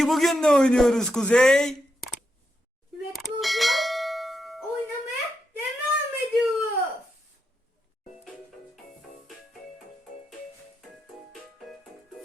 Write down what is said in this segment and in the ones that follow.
Peki bugün ne oynuyoruz Kuzey? Ve burada oynamaya devam ediyoruz.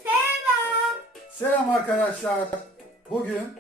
Selam. Selam arkadaşlar. Bugün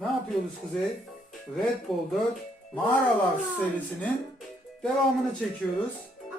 ne yapıyoruz Kuzey? Red Bull 4 Mağaralar serisinin devamını çekiyoruz. Ama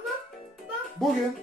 bak Bugün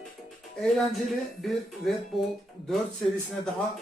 eğlenceli bir Red Bull 4 serisine daha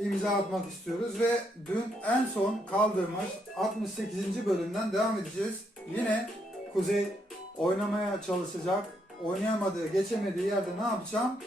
imza atmak istiyoruz ve dün en son kaldığımız 68. bölümden devam edeceğiz. Yine Kuzey oynamaya çalışacak. Oynayamadığı, geçemediği yerde ne yapacağım?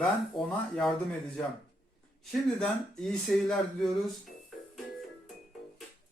Ben ona yardım edeceğim. Şimdiden iyi seyirler diliyoruz.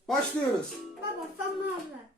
Başlıyoruz. baba sen ne haber?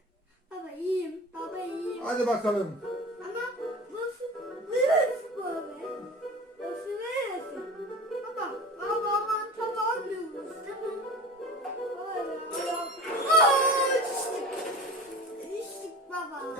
Baba iyiyim. Baba iyiyim. Hadi bakalım. Ama burası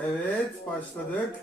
Evet, başladık.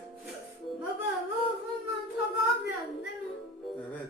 Baba, baba tabağı diyorsun değil mi? Evet.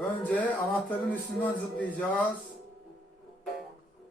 Önce anahtarın üstünden zıplayacağız.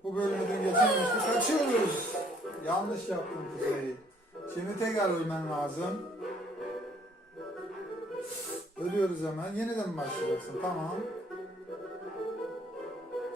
Bu bölümü dün geçememiştik. Kaçıyoruz. Yanlış yaptım Kuzey. Şimdi tekrar ölmen lazım. Ölüyoruz hemen. Yeniden başlayacaksın. Tamam.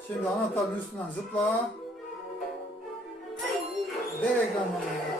Şimdi anahtarın üstünden zıpla. Dev ekrandan oyna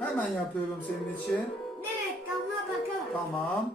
Hemen yapıyorum senin için. Evet, damla bakalım. Tamam.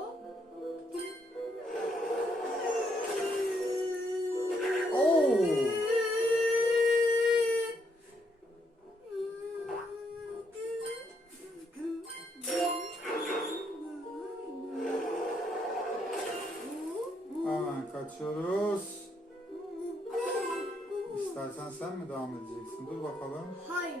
Sen mi devam edeceksin? Dur bakalım. Hayır.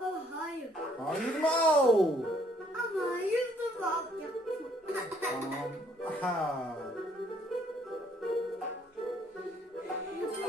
Baba hayır. Hayır mı? Ama yıldız alt yaptım. Tamam. Aha.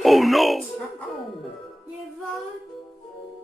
Oh no! Au. Ceva.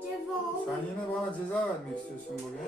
Ceva. Sen yine bana ceza vermek istiyorsun bugün.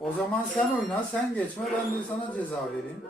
O zaman sen oyna, sen geçme, ben de sana ceza vereyim.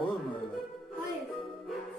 Olur mu öyle? Hayır.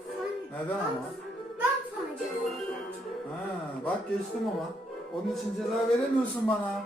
Sen, Neden ama? Ben sana cevap vereceğim. Ha, bak geçtim ama. Onun için ceza veremiyorsun bana.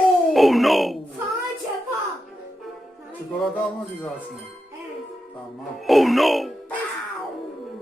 Oh no! Sana. Sana- Çikolata alma cezasını. Evet. Tamam. Oh no!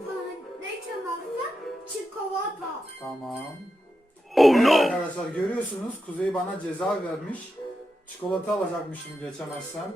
Sana geçemezsen çikolata. Tamam. Oh Evet no! arkadaşlar görüyorsunuz Kuzey bana ceza vermiş. Çikolata alacakmışım geçemezsem.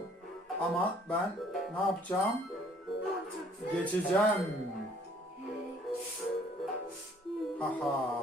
Ama ben ne yapacağım? Geçeceğim. Haha.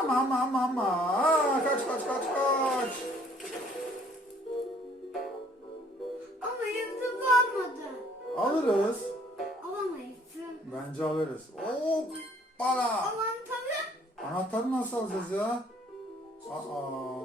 Ama Ama ama ama ama. Aa, kaç kaç kaç kaç. ama yıldız almadı. Alırız. Alamayız. Bence alırız. Hop. Bana. Aman tabii. Anahtarı nasıl alacağız ya? Aa.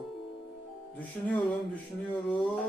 Düşünüyorum, düşünüyorum.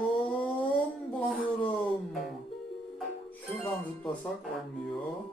Bulamıyorum. Şuradan zıplasak olmuyor.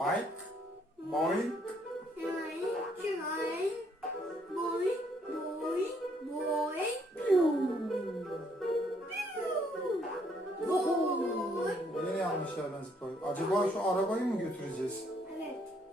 Bike. Boink. Yine yanlış yerden zıpladık. Acaba şu arabayı mı götüreceğiz?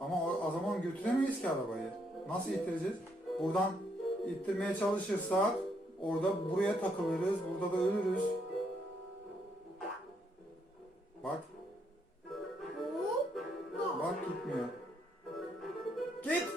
Ama o, o zaman götüremeyiz ki arabayı. Nasıl ittireceğiz? Buradan ittirmeye çalışırsak orada buraya takılırız. Burada da ölürüz. Bak. Bak gitmiyor. Git.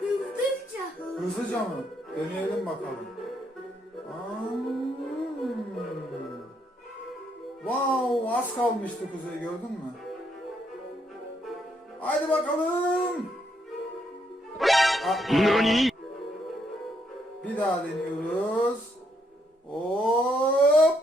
Hızlıca hız. Hızlıca mı? Deneyelim bakalım. Wow, az kalmıştı Kuzey gördün mü? Haydi bakalım. NANI? bir daha deniyoruz. Hop.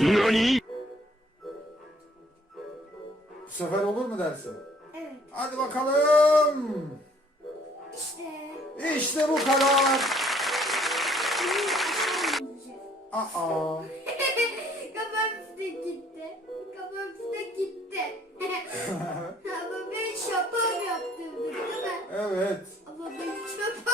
NANI? Bu sefer olur mu dersin? Evet. Hadi bakalım. İşte. İşte bu kadar. Aa.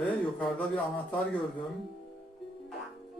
Ve yukarıda bir anahtar gördüm.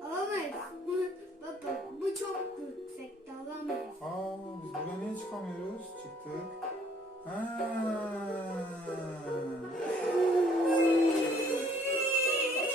Alamayız. Baba bu çok yüksekte alamayız. Aa, biz buraya niye çıkamıyoruz? Çıktık. Ha.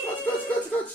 Kaç kaç kaç kaç.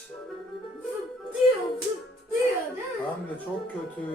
Zıplıyor zıplıyor değil mi? Hem de çok kötü.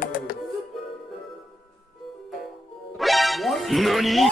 NANI?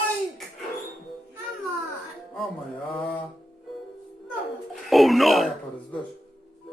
Ama Ama ya. Oh Bir daha no! yaparız dur.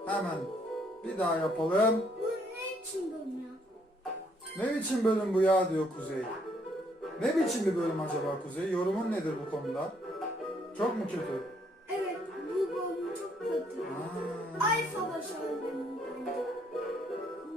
Hemen bir daha yapalım. bu ne için bölüm ya? Ne biçim bölüm bu ya diyor Kuzey. Ne biçim bir bölüm acaba Kuzey? Yorumun nedir bu konuda? Çok mu kötü? Evet bu bölüm çok kötü. Ha. Ay savaşı öldüm.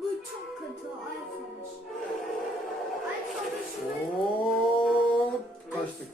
Bu çok kötü ay savaşı. Ay savaşı. Hop kaçtık.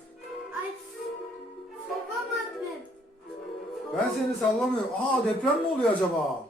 Ben seni sallamıyorum. Aa deprem mi oluyor acaba?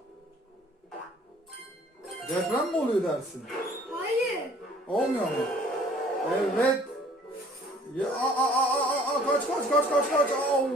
Deprem mi oluyor dersin? Hayır. Olmuyor mu? Evet. Ya, aa, aa, aa, aa, aa, kaç kaç kaç kaç kaç. Au.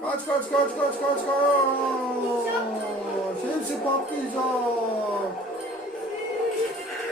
Kaç kaç kaç kaç kaç kaç. Hepsi patlayacak.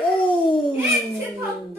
Oo. Hepsi patladı.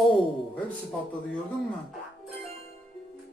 Oo. Hepsi patladı gördün mü?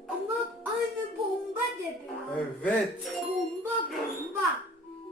Ama aynı bomba gibi. Evet. Bomba bomba.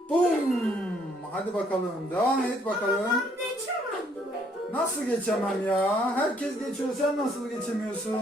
Bum. Hadi bakalım. Devam et bakalım. Ben geçemedim. Nasıl geçemem ya? Herkes geçiyor. Sen nasıl geçemiyorsun?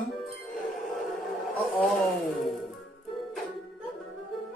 Aa.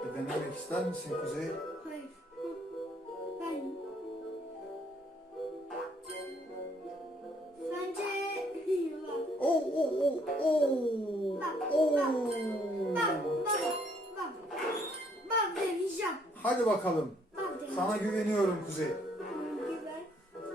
Bir denemek ister misin Kuzey? Hadi bakalım. Sana güveniyorum Kuzey.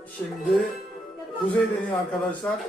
Şimdi Kuzey deniyor arkadaşlar.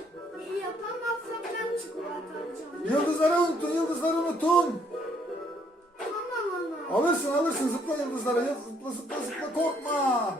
Yapamazsam ben çikolata alacağım. Yıldızları unutun, yıldızları ama. Alırsın alırsın zıpla yıldızlara. Yı- Zıpla zıpla zıpla korkma.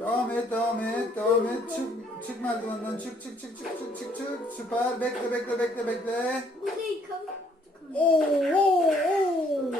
Devam et devam et devam et. Çık çık merdivenden çık çık çık çık çık çık çık. Süper bekle bekle bekle bekle. Bu değil kalıp. Oo oo oo.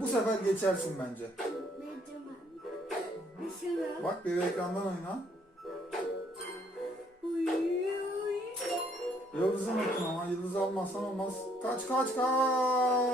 Bu sefer geçersin bence. Bak bir ekrandan oyna. Yıldızı unutun ama yıldızı almazsan olmaz. Kaç kaç kaç.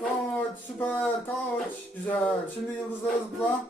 Kaç süper kaç. Güzel. Şimdi yıldızlara zıpla.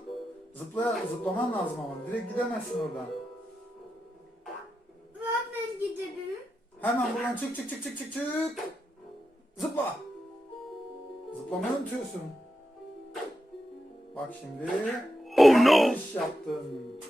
Zıpla zıplaman lazım ama. Direkt gidemezsin oradan. Nereden gidelim? Hemen buradan çık çık çık çık çık çık. Zıpla. Zıplamayı unutuyorsun. Bak şimdi. Oh no! Yanlış yaptın.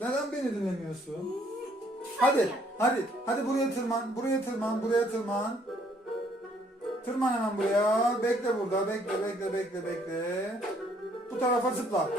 Neden beni dinlemiyorsun? Hadi, hadi, hadi buraya tırman, buraya tırman, buraya tırman. Tırman hemen buraya. Bekle burada, bekle, bekle, bekle, bekle. Bu tarafa zıpla.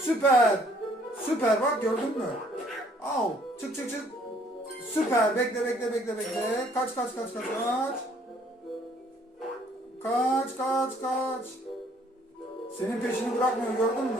Süper. Süper bak gördün mü? Al. Çık çık çık. Süper. Bekle bekle bekle bekle. Kaç kaç kaç kaç kaç. Kaç kaç kaç. Senin peşini bırakmıyor gördün mü?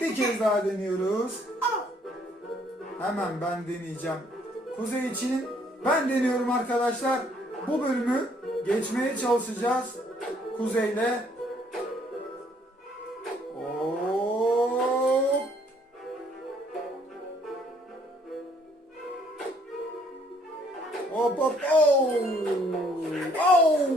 Bir kez daha deniyoruz. Hemen ben deneyeceğim. Kuzey için ben deniyorum arkadaşlar. Bu bölümü geçmeye çalışacağız. Kuzey'le.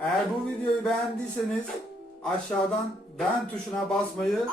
Eğer bu videoyu beğendiyseniz aşağıdan beğen tuşuna basmayı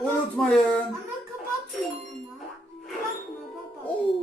unutmayın. Ama kapatmayın ama. Kapatma baba. Oo.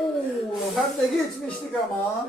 Oo, hem de geçmiştik ama.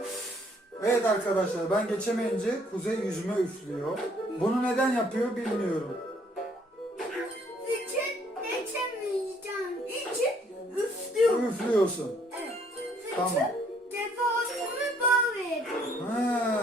Evet arkadaşlar ben geçemeyince Kuzey yüzüme üflüyor. Bunu neden yapıyor bilmiyorum.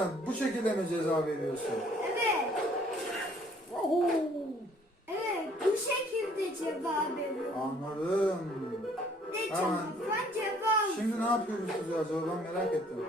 Ha, bu şekilde mi ceza veriyorsun? Evet. Oho. Evet. Bu şekilde cevap veriyorum. Anladım. Ne cevap? Ben cevap. Şimdi ne yapıyoruz Kuzey acaba ben merak ettim.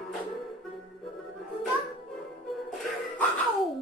Au!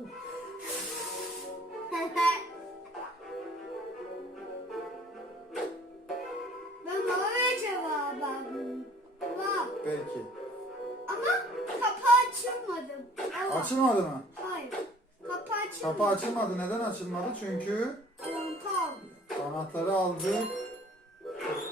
Açılmadı mı? Hayır. Kapı açılmadı. Kapı açılmadı. Neden açılmadı? Çünkü Tamam. anahtarı aldık.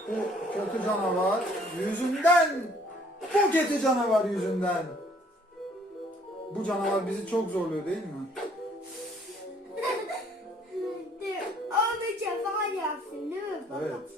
Bu kötü canavar yüzünden. Bu kötü canavar yüzünden. Bu canavar bizi çok zorluyor değil mi? Orada cevap yapsın değil mi baba? Evet.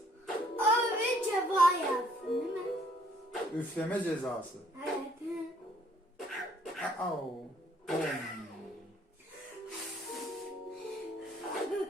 Orada cevap yapsın değil mi? Üfleme cezası. Evet. Au.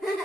Bom.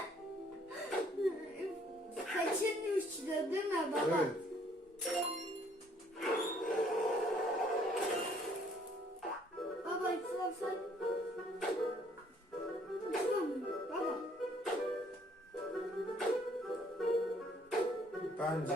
Saçın uçtu değil mi baba? Evet. Baba istersen. Baba. Bence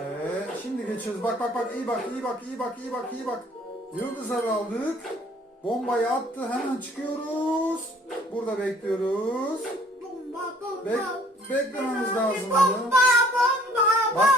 şimdi geçiyoruz. Bak bak bak iyi bak iyi bak iyi bak iyi bak iyi bak. Yıldızları aldık. Bombayı attı. Hemen çıkıyoruz. Burada bekliyoruz. Bek beklememiz lazım. Bomba Bak.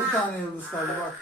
Bir tane yıldız kaldı bak.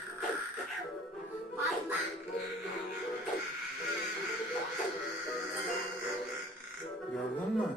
Gördün mü?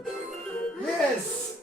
Yes!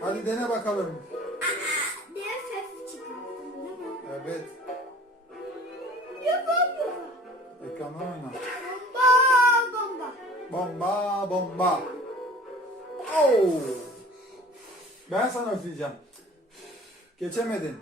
Hadi dene bakalım. diye ses çıkarttın değil mi? Evet. Yapamıyorum. Ekrandan oyna. Bomba bomba. Bomba bomba. Oh! Ben sana üfleyeceğim. Geçemedin.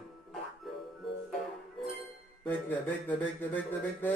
Bekle, bekle, bekle, bekle, bekle.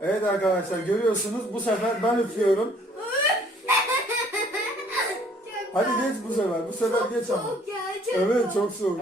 Evet arkadaşlar görüyorsunuz bu sefer ben üflüyorum. Hadi geç bu sefer. Bu sefer geç ama. Evet çok soğuk.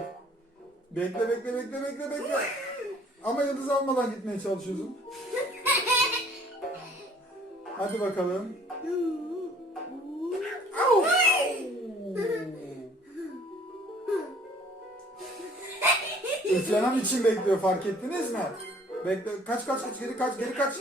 Bekle bekle bekle bekle bekle. Ama yıldız almadan gitmeye çalışıyorsun. Hadi bakalım. Au! Üflemem için bekliyor fark ettiniz mi? Bekle kaç kaç kaç geri kaç geri kaç.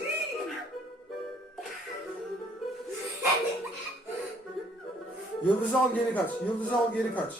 Yıldızı al geri kaç. Yıldızı al geri kaç.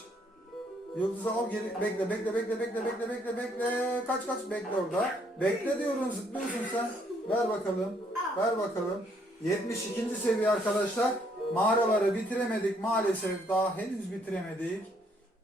Yıldızı al geri bekle bekle bekle bekle bekle bekle bekle kaç kaç bekle orada. Bekle diyorum zıplıyorsun sen. Ver bakalım. Ver bakalım. 72. seviye arkadaşlar. Mağaraları bitiremedik maalesef daha henüz bitiremedik.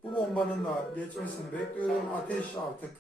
Bu bombanın da geçmesini bekliyorum. Ateş artık.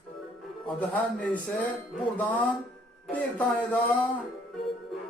Adı her neyse buradan bir tane daha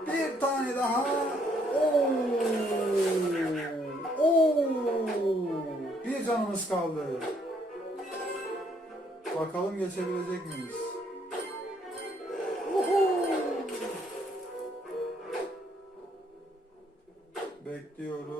bir tane daha Oo! Oo! Bir canımız kaldı. Bakalım geçebilecek miyiz? Uhu! Bekliyoruz.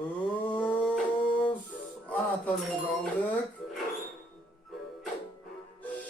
Anahtarımızı aldık.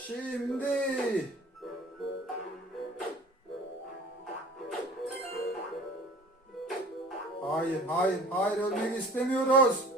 Şimdi Hayır, hayır, hayır ölmek istemiyoruz.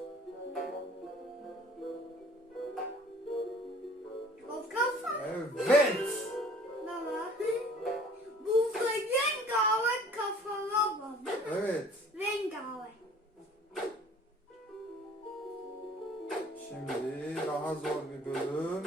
bir bölüm.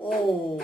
Oo.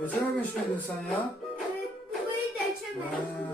Geçememiş miydin sen ya? Evet, burayı da geçememiştim.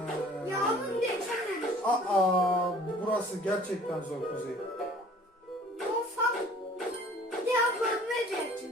Ya bunu da geçememiştim. Aa, burası gerçekten zor Kuzey. Of, ya bölüme geçtim.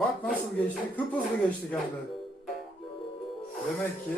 Bak nasıl geçtik, hıp hızlı geçtik hem de. Demek ki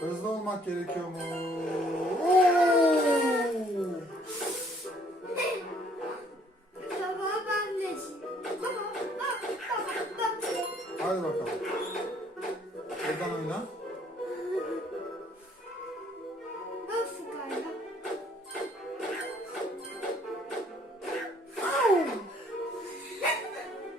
hızlı olmak gerekiyor mu?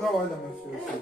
Çok havayla mı istiyorsun?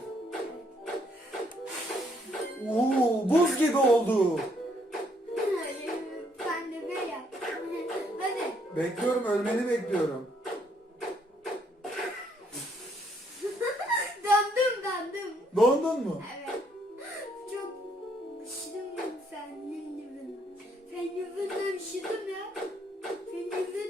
Oo, buz gibi oldu.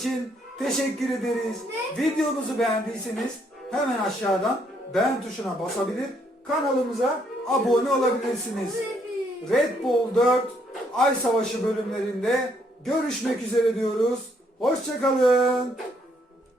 İçin teşekkür ederiz. Videomuzu beğendiyseniz hemen aşağıdan beğen tuşuna basabilir, kanalımıza abone olabilirsiniz. Red Bull 4 Ay Savaşı bölümlerinde görüşmek üzere diyoruz. Hoşçakalın.